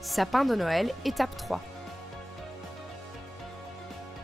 Sapin de Noël, étape 3.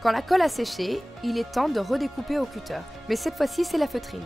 Quand la colle a séché, il est temps de redécouper au cutter, mais cette fois-ci c'est la feutrine.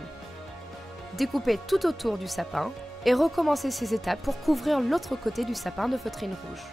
Découpez tout autour du sapin et recommencez ces étapes pour couvrir l'autre côté du sapin de feutrine rouge.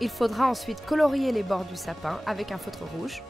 Il faudra ensuite colorier les bords du sapin avec un feutre rouge